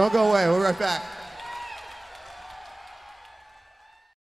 Don't go away. We'll be right back.